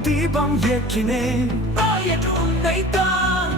தீபம் ஏற்றினேன். என்று உன்னைத்தான்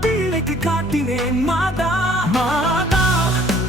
பிள்ளைக்கு காட்டினேன் மாதா. மாதா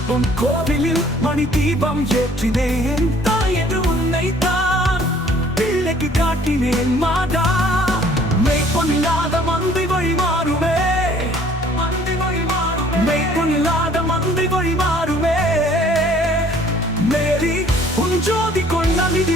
உன் கோவிலில் மணி தீபம் ஏற்றினேன். தாய் என்று உன்னைத்தான் பிள்ளைக்கு காட்டினேன் மாதா. மெய்ப்பொன்னில்லாத மந்தை வழி மாறுமே. மந்தை வழி மாறுமே. மெய்ப்பொன்னில்லாத மந்தை வழி மாறுமே. மேரி உன் ஜோதி கொண்ட நிதி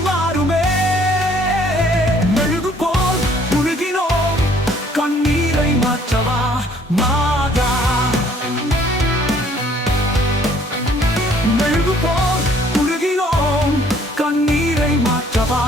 மாற்றவா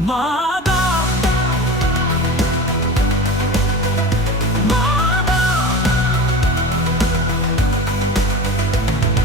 மாதா?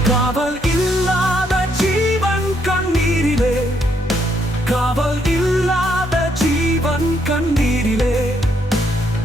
காவல் இல்லாத ஜீவன் கண்ணீரிலே. காவல் இல்லாத ஜீவன் கண்ணீரிலே.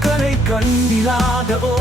கரை கண்டிலாத ஓ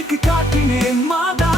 பிள்ளைக்கு காட்டினேன் மாதா.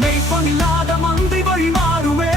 மெய்ப்பொன்னில்லாத மந்தை வழி மாறுமே.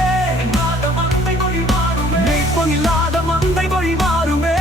மந்தை வழி மாறுமே மெய்ப்பொன்னில்லாத மந்தை வழி மாறுமே.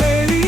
மேரி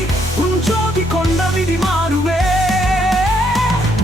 உன் ஜோதி கொண்ட விதி மாறுமே.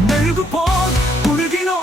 மெழுகு போல் குழுகினோ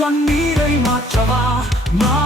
கண்ணீரை மாற்றவா? மா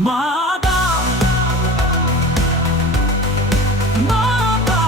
மாதா. மாதா.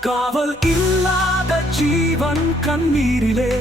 காவல் இல்லாத ஜீவன் கண்ணீரிலே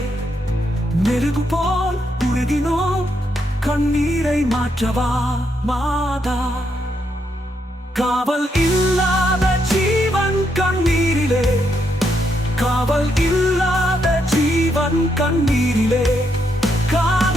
மெருகு போல் உருகினோம். கண்ணீரை மாற்றவா மாதா. காவல் இல்லாத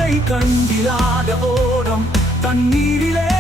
காலை கண்டிலாத ஓடம் தண்ணீரிலே.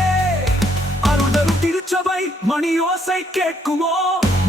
அருள்தரும் திருச்சபை மணியோசை கேட்குமோ?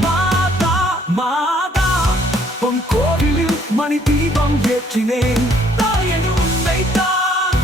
மாதா மாதா உன் கோவிலில் மணி தீபம் ஏற்றினேன். தாய் உன்னை தான்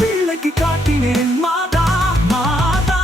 பிள்ளைக்கு காட்டினேன். மாதா மாதா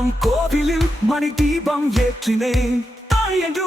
உன் கோவிலில் மணி தீபம் ஏற்றினேன். தாய் என்று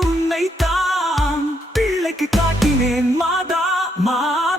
தான் பிள்ளைக்கு காட்டினேன். மாதா மாதா